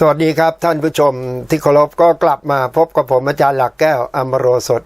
สวัสดีครับท่านผู้ชมที่เคารพก็กลับมาพบกับผมอาจารย์หลักแก้วอมโรสด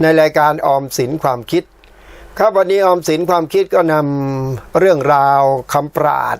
ในรายการออมสินความคิด ครับวันนี้ออมสินความคิดก็นำเรื่องราวคำปราด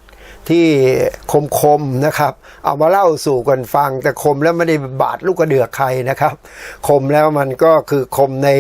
ที่คมๆนะครับ เอามาเล่าสู่กันฟัง แต่คมแล้วไม่ได้บาดลูกกระเดือกใครนะครับ คมแล้วมันก็คือคมใน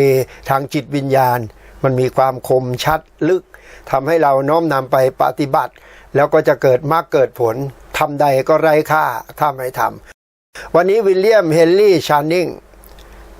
ทางจิตวิญญาณ มันมีความคมชัดลึกทำให้เราน้อมนำไปปฏิบัติ แล้วก็จะเกิดมรรคเกิดผล ทำใดก็ไร้ค่าถ้าไม่ทำวันนี้วิลเลียมเฮนรี่ชานิง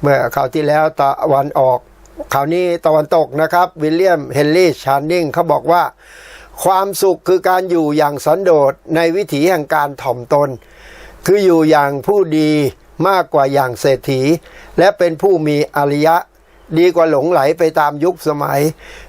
เมื่อคราวที่แล้วตะวันออกคราวนี้ตะวันตกนะครับ วิลเลียมเฮนรี่ชานิงเขาบอกว่า ความสุขคือการอยู่อย่างสันโดษในวิถีแห่งการถ่อมตน คืออยู่อย่างผู้ดีมากกว่าอย่างเศรษฐี และเป็นผู้มีอริยะดีกว่าหลงไหลไปตามยุคสมัย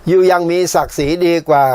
อยู่อยังมีศักดิ์ศรีดีกว่า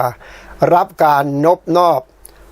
รับการนบนอบ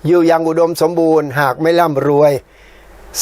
อยู่อยังอุดมสมบูรณ์หากไม่ร่ำรวย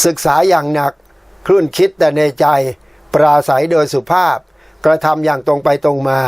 ศึกษาอย่างหนักครุ่นคิดแต่ในใจ ปราศัยโดยสุภาพ กระทำอย่างตรงไปตรงมา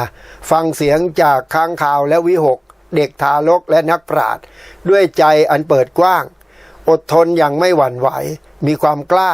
ฟังเสียงจากค้างข่าวและวิหก เด็กทารกและนักปราชญ์ด้วยใจอันเปิดกว้าง อดทนอย่างไม่หวั่นไหว มีความกล้า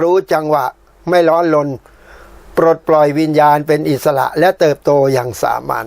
รู้จังหวะไม่ร้อนลน ปลดปล่อยวิญญาณเป็นอิสระและเติบโตอย่างสามัญ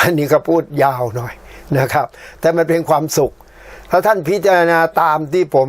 อันนี้ก็พูดยาวหน่อยนะครับ แต่มันเป็นความสุข ถ้าท่านพิจารณาตามที่ผม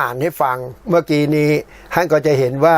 อ่านให้ฟังเมื่อกี้นี้ท่านก็จะเห็นว่า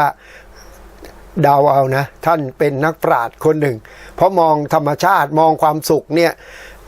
เดาวเอานะ ท่านเป็นนักปราชญ์คนหนึ่ง เพราะมองธรรมชาติมองความสุขเนี่ย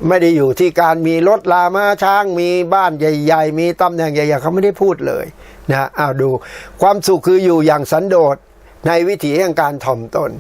ไม่ได้อยู่ที่การมีรถลามาช้างมีบ้านใหญ่ ๆ มีตำแหน่งใหญ่ๆเขาไม่ได้พูดเลยนะอ้าวดู ความสุขคืออยู่อย่างสันโดษในวิถีแห่งการถ่อมตน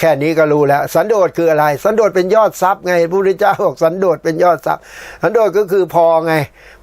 แค่นี้ก็รู้แล้ว สันโดษคืออะไร สันโดษเป็นยอดทรัพย์ไงพระพุทธเจ้าบอกสันโดษเป็นยอดทรัพย์ สันโดษก็คือพอไง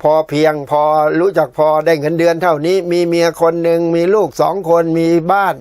พอเพียงพอรู้จักพอได้เงินเดือนเท่านี้ มีเมียคนหนึ่งมีลูกสองคนมีบ้าน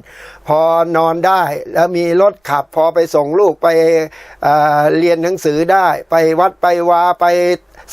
พอนอนได้ แล้วมีรถขับ พอไปส่งลูกไปเเรียนหนังสือได้ ไปวัดไปวาไป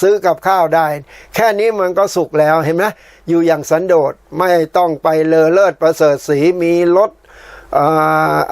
ซื้อกับข้าวได้ แค่นี้มันก็สุขแล้วเห็นไหมอยู่อย่างสันโดษไม่ต้องไปเลอเลิศประเสริฐสีมีรถ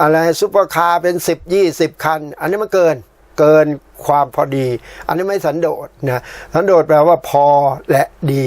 อะไรซุปเปอร์คาร์เป็นสิบยี่สิบคัน อันนี้มันเกินเกินความพอดี อันนี้ไม่สันโดษนะสันโดษแปลว่าพอและดี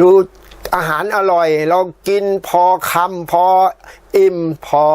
รู้ อาหารอร่อย เรากินพอคำพออิ่มพอ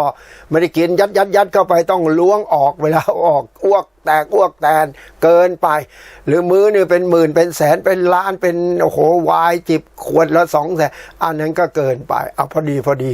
ไม่ได้กินยัดยัดยัดเข้าไปต้องล้วงออกเวลาออกอ้วกแตกอ้วกแตนเกินไป หรือมื้อนี่เป็นหมื่นเป็นแสนเป็นล้านเป็นโอ้โหวายจิบขวดละสองแสนอันนั้นก็เกินไปเอาพอดีพอดี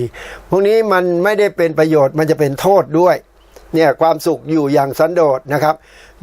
พวกนี้มันไม่ได้เป็นประโยชน์มันจะเป็นโทษด้วย เนี่ยความสุขอยู่อย่างสันโดษนะครับ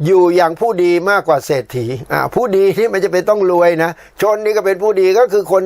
อยู่อย่างผู้ดีมากกว่าเศรษฐีอ่าผู้ดีที่มันจะเป็นต้องรวยนะ ชนนี่ก็เป็นผู้ดีก็คือคน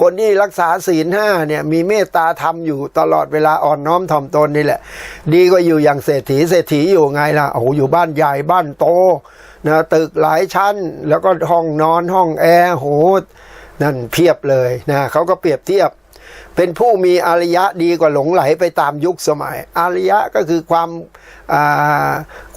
คนที่รักษาศีลห้าเนี่ยมีเมตตาธรรมอยู่ตลอดเวลาอ่อนน้อมถ่อมตนนี่แหละ ดีกว่าอยู่อย่างเศรษฐีเศรษฐีอยู่ไงล่ะโอ้โหอยู่บ้านใหญ่บ้านโตนะตึกหลายชั้น แล้วก็ห้องนอนห้องแอร์โหนั่นเพียบเลยนะเขาก็เปรียบเทียบ เป็นผู้มีอารยะดีกว่าหลงไหลไปตามยุคสมัยอารยะก็คือความ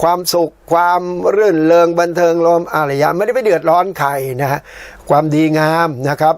ความสุข ความรื่นเริงบันเทิงลมอารยะไม่ได้ไปเดือดร้อนใครนะฮะความดีงามนะครับ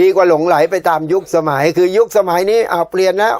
ดีกว่าหลงไหลไปตามยุคสมัย คือยุคสมัยนี้เอาเปลี่ยนแล้ว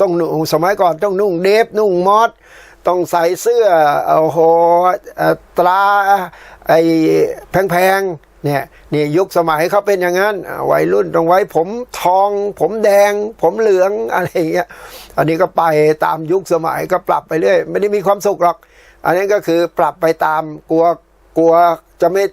ต้องนุ่งสมัยก่อนต้องนุ่งเดฟนุ่งมอสต้องใส่เสื้อโอ้โหอ่อตราไอ้แพงๆ เนี่ยนี่ยุคสมัยเขาเป็นอย่างนั้นวัยรุ่นต้องไว้ผมทอง ผมแดง ผมเหลืองอะไรเงี้ยอันนี้ก็ไปตามยุคสมัยก็ปรับไปเรื่อยไม่ได้มีความสุขหรอก อันนี้ก็คือปรับไปตามกลัวกลัวจะไม่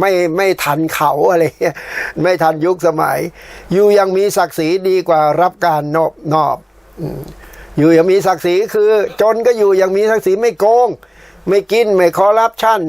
ไม่ไม่ทันเขาอะไรเงี้ยไม่ทันยุคสมัย อยู่ยังมีศักดิ์ศรีดีกว่ารับการนอบนอบอืมอยู่ยังมีศักดิ์ศรีคือ จนก็อยู่ยังมีศักดิ์ศรีไม่โกง ไม่กินไม่คอร์รัปชัน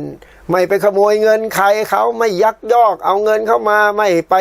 ไม่ไปขโมยเงินใครเขาไม่ยักยอกเอาเงินเข้ามาไม่ไป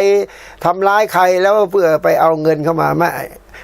ทำร้ายใครแล้วเพื่อไปเอาเงินเข้ามาไม่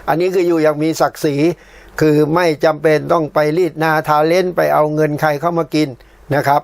อันนี้คืออยู่อย่างมีศักดิ์ศรีคือไม่จำเป็นต้องไปรีดนาทาเล่นไปเอาเงินใครเข้ามากินนะครับ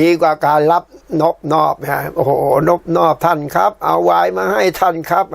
ดีกว่าการรับนบนอบฮะโอ้โหนบนอบท่านครับ เอาไว้มาให้ท่านครับ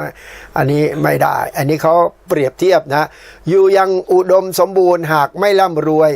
อันนี้ไม่ได้ อันนี้เขาเปรียบเทียบนะ อยู่ยังอุดมสมบูรณ์หากไม่ร่ำรวย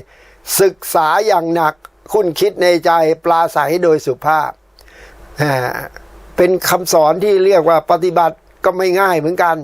ศึกษาอย่างหนัก คุณคิดในใจปลาใสโดยสุภาพ เป็นคำสอนที่เรียกว่าปฏิบัติก็ไม่ง่ายเหมือนกัน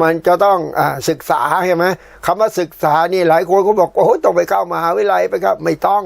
มันจะต้องอศึกษาใช่ไหมคำว่าศึกษานี่หลายคนก็บอกโอ้โหต้องไปเข้ามหาวิทยาลัยไปครับไม่ต้อง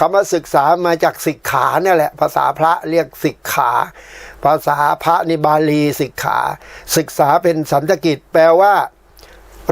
คำว่าศึกษามาจากสิกขาเนี่ยแหละ ภาษาพระเรียกสิกขา ภาษาพระนิบาลีสิกขา ศึกษาเป็นสันสกิตแปลว่า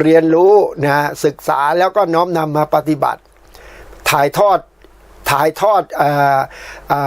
เรียนรู้นะศึกษาแล้วก็น้อมนำมาปฏิบัติ ถ่ายทอด ถ่ายทอดอ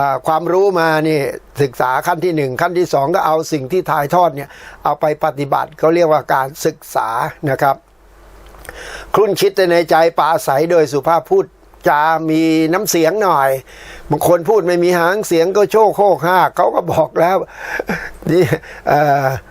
อความรู้มานี่ศึกษาขั้นที่หนึ่งขั้นที่สองก็เอาสิ่งที่ถ่ายทอดเนี่ยเอาไปปฏิบัติเขาเรียกว่าการศึกษานะครับครุ่นคิดในใจปาศัยโดยสุภาพพูดจามีน้ำเสียงหน่อยบางคนพูดไม่มีหางเสียงก็โชคโคกห้าเขาก็บอกแล้วนี่อ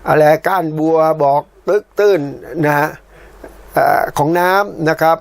อะไรก้านบัวบอกตึกตื้นนะฮะของน้ำนะครับ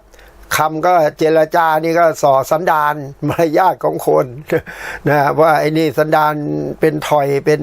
คำก็เจรจานี่ก็ส่อสันดานมารยาทของคนนะว่าไอ้นี่สันดานเป็นถอยเป็น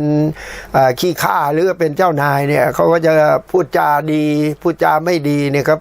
ขี้ข้าหรือเป็นเจ้านายเนี่ยเขาก็จะพูดจาดีพูดจาไม่ดีเนี่ยครับ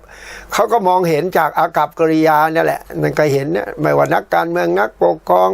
เขาก็มองเห็นจากอากับกริยาเนี่ยแหละนั่นก็เห็นเนี่ยไม่ว่านักการเมืองนักปกครอง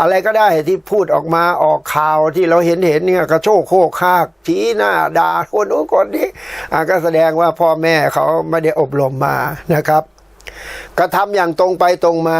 อะไรก็ได้ที่พูดออกมาออกข่าวที่เราเห็นเห็นเนี่ยกระโชกโคกคากชี้หน้าด่าคนโน้นคนนี้ก็แสดงว่าพ่อแม่เขาไม่ได้อบรมมานะครับ กระทำอย่างตรงไปตรงมา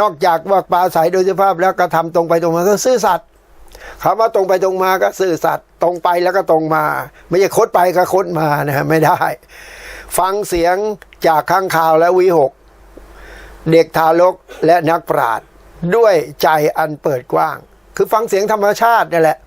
นอกจากว่าปลาใสโดยสภาพแล้วกระทำตรงไปตรงมาก็ซื่อสัตย์คำว่าตรงไปตรงมาก็ซื่อสัตย์ตรงไปแล้วก็ตรงมา ไม่ใช่คดไปก็คดมานะไม่ได้ ฟังเสียงจากข้างข่าวและวิหกเด็กทารกและนักปราชญ์ด้วยใจอันเปิดกว้าง คือฟังเสียงธรรมชาตินี่แหละ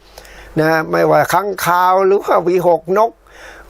นะไม่ว่าข้างข่าวหรือว่าวีหกนก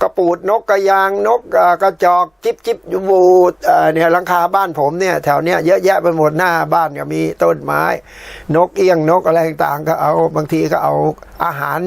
ระปูดนกกระยางนกกระจอกจิบจิบยูบูดเนี่ยหลังคาบ้านผมเนี่ยแถวเนี้ยเยอะแยะไปหมดหน้าบ้านก็มีต้นไม้ นกเอี้ยงนกอะไรต่างๆก็เอาบางทีก็เอาอาหาร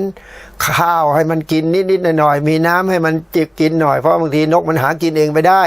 ข้าวให้มันกินนิดๆหน่อยๆมีน้ำให้มันจิบกินหน่อยเพราะบางทีนกมันหากินเองไม่ได้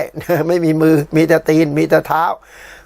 ไม่มีมือมีแต่ตีนมีแต่เท้า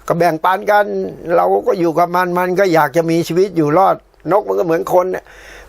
ก็แบ่งปันกัน เราก็อยู่กับมันมันก็อยากจะมีชีวิตอยู่รอด นกมันก็เหมือนคนเนี่ย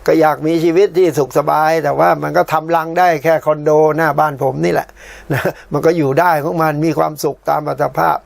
ก็อยากมีชีวิตที่สุขสบาย แต่ว่ามันก็ทำรังได้แค่คอนโดหน้าบ้านผมนี่แหละนะมันก็อยู่ได้ของมันมีความสุขตามอัตภาพ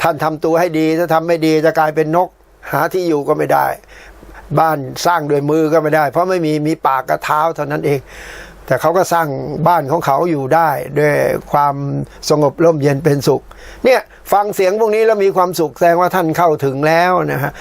ท่านทำตัวให้ดีถ้าทำไม่ดีจะกลายเป็นนก หาที่อยู่ก็ไม่ได้ บ้านสร้างด้วยมือก็ไม่ได้ เพราะไม่มีมีปากกับเท้าเท่านั้นเอง แต่เขาก็สร้างบ้านของเขาอยู่ได้ด้วยความสงบร่มเย็นเป็นสุข เนี่ยฟังเสียงพวกนี้แล้วมีความสุขแสดงว่าท่านเข้าถึงแล้วนะฮะ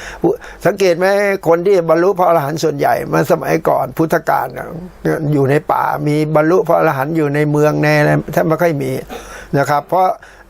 สังเกตไหมคนที่บรรลุพระอรหันต์ส่วนใหญ่มื่อสมัยก่อนพุทธกาลอยู่ในป่ามีบรรลุพระอรหันต์อยู่ในเมืองในอะไรแทบไม่ค่อยมีนะครับ เพราะ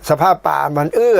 สภาพป่ามันเอื้อ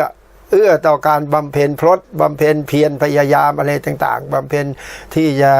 เอื้อต่อการบำเพ็ญพรตบำเพ็ญเพียรพยายามอะไรต่าง ๆบำเพ็ญที่จะ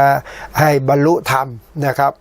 ให้บรรลุธรรมนะครับ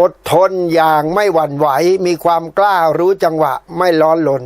อดทนอย่างไม่หวั่นไหว มีความกล้ารู้จังหวะไม่ร้อนลน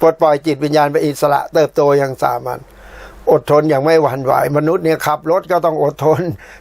ปลดปล่อยจิตวิญญาณไปอิสระเติบโตอย่างสามัญ อดทนอย่างไม่หวั่นไหวมนุษย์เนี่ยขับรถก็ต้องอดทน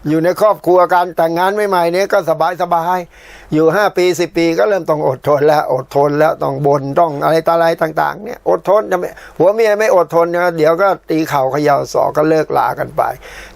อยู่ในครอบครัวการแต่งงานใหม่ๆเนี่ยก็สบายสบายๆอยู่ห้าปีสิบปีก็เริ่มต้องอดทนแล้วอดทนแล้วต้องบนต้องอะไรต่ออะไรต่าง ๆ เนี่ยอดทนจะไม่ผัวเมียไม่อดทนนะเดี๋ยวก็ตีเข่าเขย่าศอกก็เลิกลากันไป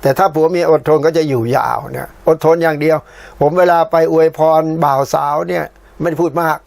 แต่ถ้าผัวเมียอดทนก็จะอยู่ยาวเนี่ยอดทนอย่างเดียว ผมเวลาไปอวยพรบ่าวสาวเนี่ยไม่พูดมาก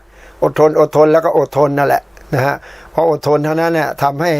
อดทนอดทนแล้วก็อดทนนั่นแหละนะฮะเพราะอดทนเท่านั้นเนี่ยทำให้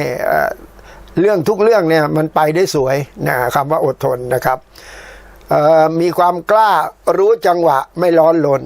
เรื่องทุกเรื่องเนี่ยมันไปได้สวยนะคำว่าอดทนนะครับมีความกล้ารู้จังหวะไม่ร้อนลน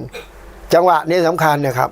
จังหวะนี่สำคัญนะครับ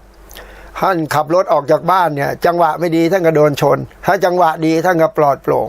ท่านขับรถออกจากบ้านเนี่ย จังหวะไม่ดีท่านก็โดนชน ถ้าจังหวะดีท่านก็ปลอดโปร่ง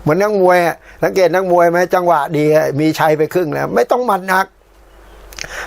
เหมือนนักมวยสังเกตนักมวยไหมจังหวะดีมีชัยไปครึ่งแล้ว ไม่ต้องมันหนัก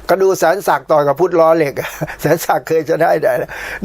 ก็ดูแสนศักดิ์ต่อยกับพุทธล้อเหล็ก แสนศักดิ์เคยจะได้ได้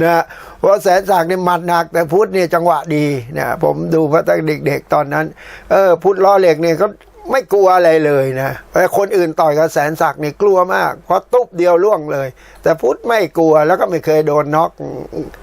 นะฮะเพราะแสนศักดิ์นี่หมัดหนัก แต่พุทธเนี่ยจังหวะดีนะผมดูมาตั้งเด็กๆตอนนั้น เออ พุทธล้อเหล็กเนี่ยเขาไม่กลัวอะไรเลยนะแต่คนอื่นต่อยกับแสนศักดิ์นี่กลัวมากเพราะตุ๊บเดียวล่วงเลย แต่พุทธไม่กลัวแล้วก็ไม่เคยโดนน็อก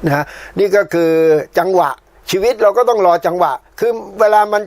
นะนี่ก็คือจังหวะชีวิตเราก็ต้องรอจังหวะ คือเวลามัน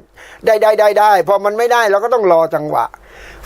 ได้ได้ได้ได้พอมันไม่ได้เราก็ต้องรอจังหวะ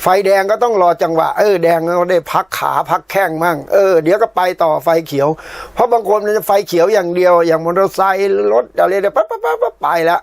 ไฟแดงก็ต้องรอจังหวะ เออแดงเราได้พักขาพักแข้งมั่งเออเดี๋ยวก็ไปต่อไฟเขียว เพราะบางคนมันจะไฟเขียวอย่างเดียว อย่างมอเตอร์ไซค์รถอะไรเนี่ยปั๊บปั๊บปั๊บปั๊บไปแล้ว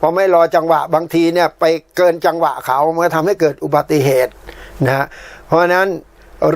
พอไม่รอจังหวะบางทีเนี่ยไปเกินจังหวะเขามันก็ทำให้เกิดอุบัติเหตุนะฮะเพราะฉะนั้น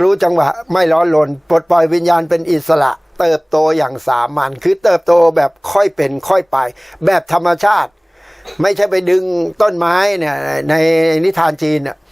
รู้จังหวะไม่ร้อนลนปลดปล่อยวิญญาณเป็นอิสระ เติบโตอย่างสามัญคือเติบโตแบบค่อยเป็นค่อยไป แบบธรรมชาติ ไม่ใช่ไปดึงต้นไม้เนี่ยในนิทานจีนน่ะอ่า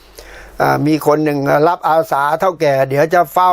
มีคนหนึ่งรับอาสาเท่าแก่ เดี๋ยวจะเฝ้า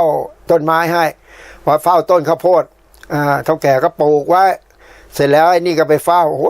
ต้นไม้ให้พอเฝ้าต้นข้าวโพดเท่าแก่ก็ปลูกไว้ เสร็จแล้วไอ้นี่ก็ไปเฝ้าโอ้โห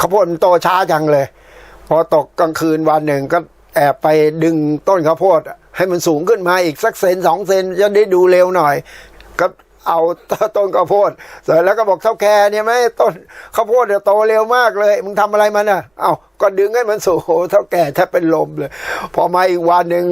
ข้าวโพดมันโตช้าจังเลย พอตกกลางคืนวันหนึ่งก็แอบไปดึงต้นข้าวโพด ให้มันสูงขึ้นมาอีกสักเซนสองเซนจะได้ดูเร็วหน่อย ก็ เอาต้นข้าวโพดเสร็จแล้วก็บอกเท่าแกเนี่ยไหมต้นข้าวโพดเนี่ยโตเร็วมากเลย มึงทำอะไรมันอะเอาก็ดึงให้มันสูงเท่าแก่แทบเป็นลมเลย พอมาอีกวันหนึ่ง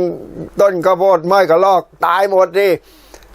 ต้นข้าวโพดไหม้กระลอกตายหมดดิ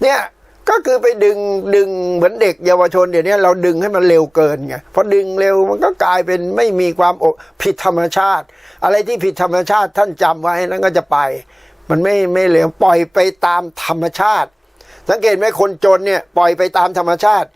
เนี่ยก็คือไปดึงดึงเหมือนเด็กเยาวชนเดี๋ยวนี้เราดึงให้มันเร็วเกินไงพอดึงเร็วมันก็กลายเป็นไม่มีความโอผิดธรรมชาติ อะไรที่ผิดธรรมชาติท่านจำไว้นั่นก็จะไป มันไม่ไม่เร็วปล่อยไปตามธรรมชาติ สังเกตไหมคนจนเนี่ยปล่อยไปตามธรรมชาติ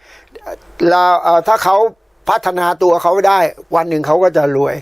เราเอ่อถ้าเขาพัฒนาตัวเขาได้ วันหนึ่งเขาก็จะรวย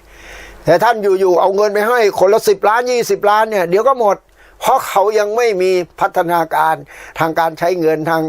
แต่ท่านอยู่ๆเอาเงินไปให้คนละสิบล้านยี่สิบล้านเนี่ยเดี๋ยวก็หมด เพราะเขายังไม่มีพัฒนาการทางการใช้เงินทาง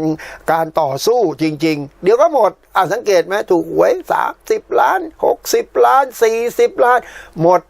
การต่อสู้จริง ๆ เดี๋ยวก็หมดอ่าสังเกตไหมถูกหวยสามสิบล้านหกสิบล้านสี่สิบล้าน หมด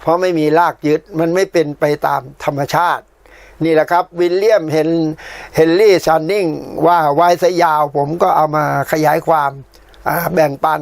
เพราะไม่มีรากยึดมันไม่เป็นไปตามธรรมชาติ นี่แหละครับ วิลเลียมเฮนเฮนรี่ชันนิงว่าไว้ซะยาว ผมก็เอามาขยายความแบ่งปัน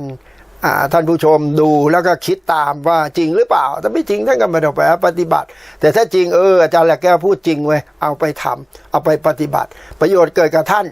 ท่านผู้ชมดูแล้วก็คิดตามว่าจริงหรือเปล่า ถ้าไม่จริงท่านก็ไม่ต้องไปปฏิบัติ แต่ถ้าจริงเอออาจารย์แหลกแก้วพูดจริงเว้ยเอาไปทำเอาไปปฏิบัติ ประโยชน์เกิดกับท่าน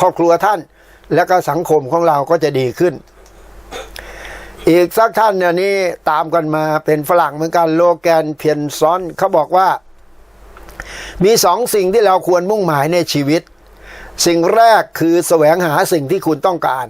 ครอบครัวท่าน แล้วก็สังคมของเราก็จะดีขึ้น อีกสักท่านเนี่ยนี่ตามกันมาเป็นฝรั่งเหมือนกันโลแกนเพียนซอนเขาบอกว่า มีสองสิ่งที่เราควรมุ่งหมายในชีวิต สิ่งแรกคือแสวงหาสิ่งที่คุณต้องการ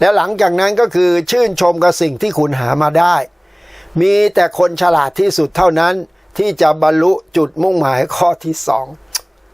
และหลังจากนั้นก็คือชื่นชมกับสิ่งที่คุณหามาได้ มีแต่คนฉลาดที่สุดเท่านั้นที่จะบรรลุจุดมุ่งหมายข้อที่สอง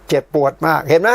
เจ็บปวดมากเห็นไหม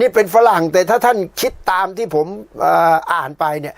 นี่เป็นฝรั่งแต่ถ้าท่านคิดตามที่ผมอ่ออ่านไปเนี่ย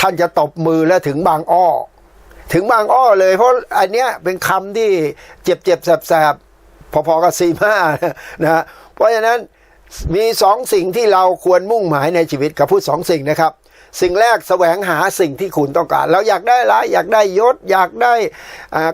ท่านจะตบมือและถึงบางอ้อ ถึงบางอ้อเลย เพราะอันเนี้ยเป็นคำที่เจ็บเจ็บๆแสบ พอๆกับซีมานะฮะเพราะฉะนั้นมีสองสิ่งที่เราควรมุ่งหมายในชีวิตกับพูดสองสิ่งนะครับ สิ่งแรกแสวงหาสิ่งที่คุณต้องการ เราอยากได้อะไรอยากได้ยศ อยากได้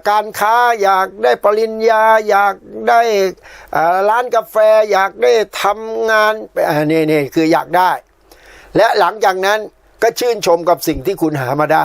การค้า อยากได้ปริญญา อยากได้ร้านกาแฟ อยากได้ทำงานนี่นี่คืออยากได้ และหลังจากนั้นก็ชื่นชมกับสิ่งที่คุณหามาได้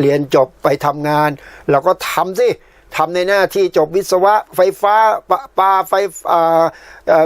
เรียนจบไปทำงาน เราก็ทำสิ ทำในหน้าที่จบวิศวะไฟฟ้าปปาไฟ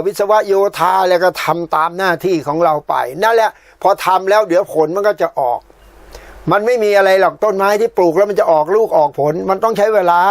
วิศวะโยธาแล้วก็ทำตามหน้าที่ของเราไป นั่นแหละ พอทำแล้วเดี๋ยวผลมันก็จะออก มันไม่มีอะไรหรอกต้นไม้ที่ปลูกแล้วมันจะออกลูกออกผล มันต้องใช้เวลา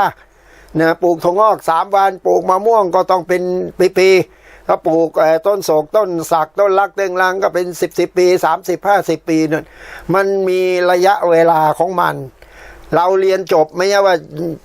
นะปลูกถั่วงอกสามวันปลูกมะม่วงก็ต้องเป็นปีๆถ้าปลูกต้นโศกต้นสักต้นลักเตงลังก็เป็นสิบสิบปีสามสิบห้าสิบปีนั่นมันมีระยะเวลาของมัน เราเรียนจบไม่ใช่ว่า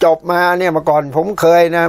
จบมาเนี่ยมาก่อนผมเคยนะ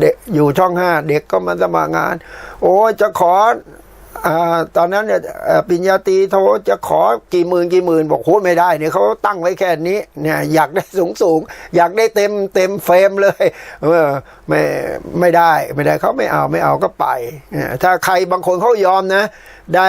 เด็กอยู่ช่องห้าเด็กก็มาสมัครงาน โอ้จะขอ ตอนนั้นเนี่ยปิญญาตีโทจะขอกี่หมื่นกี่หมื่นบอกโหไม่ได้เนี่ยเขาตั้งไว้แค่นี้เนี่ยอยากได้สูงสูงอยากได้เต็มเต็มเฟรมเลยเออไม่ไม่ได้ไม่ได้เขาไม่เอาไม่เอาก็ไปเนี่ยถ้าใครบางคนเขายอมนะ ได้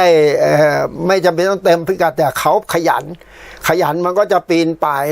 ไม่จำเป็นต้องเต็มพิกัดแต่เขาขยัน ขยันมันก็จะปีนป่าย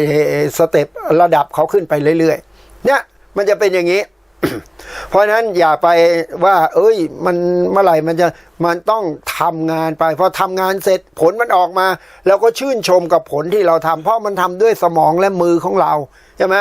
สเต็ประดับเขาขึ้นไปเรื่อยๆเนี่ยมันจะเป็นอย่างนี้ เพราะฉะนั้นอย่าไปว่า เอ้ย มันเมื่อไหร่มันจะมันต้องทำงานไปพอทำงานเสร็จผลมันออกมาเราก็ชื่นชมกับผลที่เราทำเพราะมันทำด้วยสมองและมือของเราใช่ไหม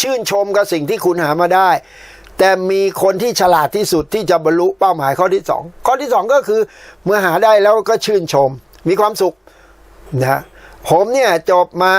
ชื่นชมกับสิ่งที่คุณหามาได้ แต่มีคนที่ฉลาดที่สุดที่จะบรรลุเป้าหมายข้อที่สองข้อที่สองก็คือเมื่อหาได้แล้วก็ชื่นชม มีความสุขนะผมเนี่ยจบมา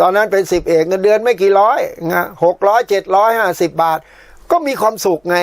ตอนนั้นเป็นสิบเอกเงินเดือนไม่กี่ร้อยนะหกร้อยเจ็ดร้อยห้าสิบบาท ก็มีความสุขไง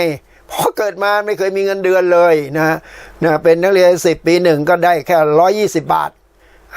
เพราะเกิดมาไม่เคยมีเงินเดือนเลยนะนะเป็นนักเรียนสิบปีหนึ่งก็ได้แค่ร้อยยี่สิบบาท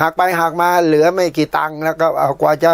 หักไปหักมาเหลือไม่กี่ตังค์แล้วก็กว่าจะ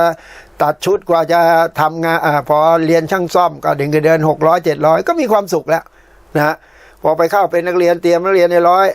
ตัดชุดกว่าจะทำงานอพอเรียนช่างซ่อมก็เดือนเดือนหกร้อยเจ็ดร้อยก็มีความสุขแล้วนะฮะพอไปเข้าเป็นนักเรียนเตรียมนักเรียนในร้อย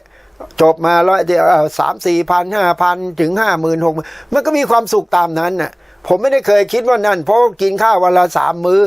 จบมาร้อยเดียวสามสี่พันห้าพันถึงห้าหมื่นหกมันก็มีความสุขตามนั้นน่ะ ผมไม่ได้เคยคิดว่านั่น เพราะกินข้าววันละสามมื้อ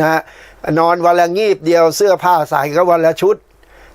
นะฮะนอนวันละงีบเดียวเสื้อผ้าใส่ก็วันละชุด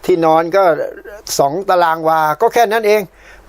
ที่นอนก็สองตารางวา ก็แค่นั้นเอง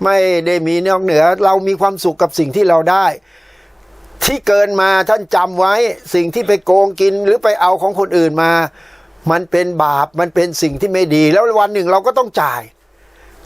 ไม่ได้มีนอกเหนือ เรามีความสุขกับสิ่งที่เราได้ ที่เกินมาท่านจำไว้สิ่งที่ไปโกงกินหรือไปเอาของคนอื่นมา มันเป็นบาปมันเป็นสิ่งที่ไม่ดี แล้ววันหนึ่งเราก็ต้องจ่าย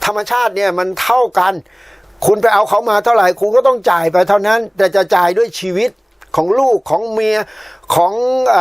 ธรรมชาติเนี่ยมันเท่ากัน คุณไปเอาเขามาเท่าไหร่คุณก็ต้องจ่ายไปเท่านั้น แต่จะจ่ายด้วยชีวิตของลูกของเมียของอ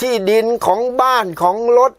ที่ดินของบ้านของรถ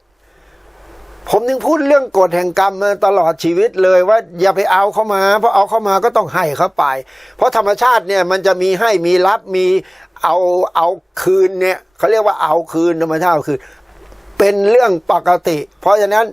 ผมถึงพูดเรื่องกฎแห่งกรรมมาตลอดชีวิตเลยว่าอย่าไปเอาเข้ามา เพราะเอาเข้ามาก็ต้องให้เขาไป เพราะธรรมชาติเนี่ยมันจะมีให้มีรับมีเอาเอาคืนเนี่ยเขาเรียกว่าเอาคืนธรรมชาติเอาคืนเป็นเรื่องปกติ เพราะฉะนั้น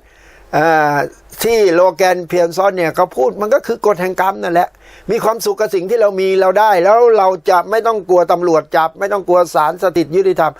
ที่โลแกนเพียนซอนเนี่ยเขาพูดมันก็คือกฎแห่งกรรมนั่นแหละ มีความสุขกับสิ่งที่เรามีเราได้ แล้วเราจะไม่ต้องกลัวตำรวจจับ ไม่ต้องกลัวศาลสถิตยุติธรรม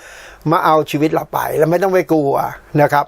มาเอาชีวิตเราไป แล้วไม่ต้องไปกลัวนะครับ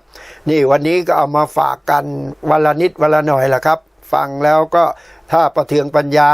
นี่วันนี้ก็เอามาฝากกันวันละนิดวันละหน่อยแหละครับ ฟังแล้วก็ถ้าประเทืองปัญญา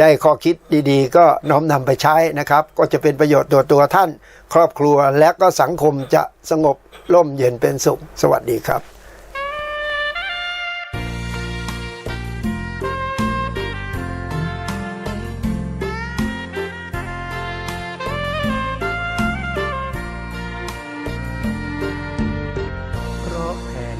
ได้ข้อคิดดีๆ ก็น้อมนำไปใช้นะครับ ก็จะเป็นประโยชน์ตัวตัวท่าน ครอบครัวและก็สังคมจะสงบร่มเย็นเป็นสุข สวัสดีครับ